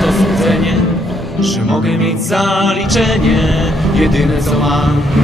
To złudzenie, że mogę mieć zaliczenie. Jedyne co mam, to.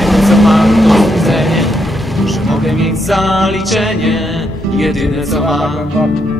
Jedyne co mam to złudzenie, że mogę mieć zaliczenie. Jedyne co mam,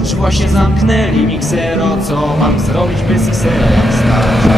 lecz właśnie zamknęli miksero, co mam zrobić bez Xera jak stać?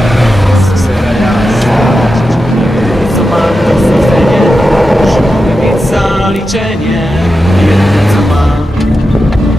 Bez Xera jak stać? Co mam to złudzenie, że mogę mieć zaliczenie. Jedyne co mam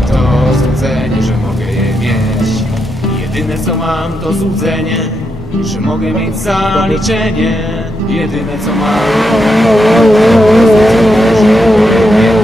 to złudzenie, że mogę je mieć. Jedyne co mam to złudzenie, że mogę mieć zaliczenie. Jedyne co mam to złudzenie, że mogę je mieć.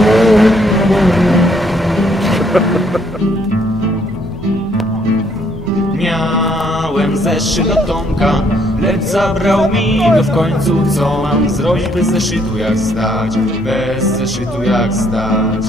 Miałem zeszyt do Tomka, lecz zabrał mi go w końcu Co mam zrobić bez zeszytu jak stać, bez zeszytu jak stać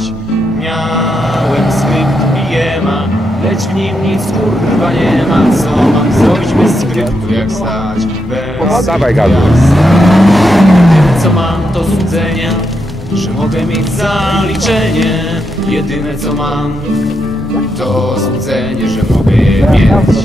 Miałem skrypt i jema, lecz w nim nic kurwa nie ma. Co mam zrobić bez skryptu jak stać, bez No, skryptu jak stać Jedyne co mam to złudzenie, że mogę mieć zaliczenie. Jedyne co mam to złudzenie, że mogę mieć.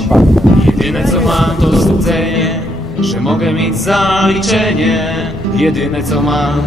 Jedyne co mam to złudzenie, że mogę mieć zaliczenie. Jedyne co mam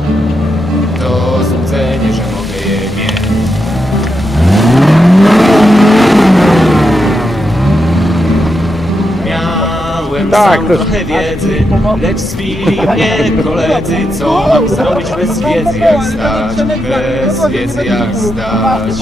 to Tak, sam to- trochę wiedzy, lecz zwili mnie koledzy Co mam zrobić bez wiedzy jak stać, bez wiedzy jak stać.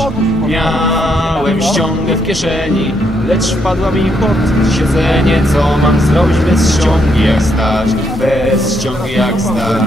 Miałem ściągę w kieszeni, lecz wpadła mi pod siedzenie Co mam zrobić bez ściągi jak stać, bez ściągi jak stać.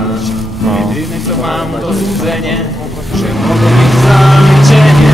Jedyne co mam to złudzenie, że mogę mieć zaliczenie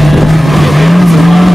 Jedyne co mam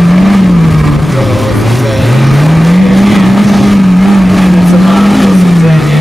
to złudzenie, że mogę je mieć Jedyne co mam to złudzenie,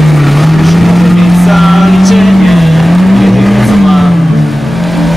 że mogę mieć zaliczenie Jedyne co mam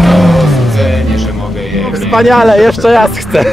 to złudzenie, że mogę je mieć Wspaniale, jeszcze raz chcę.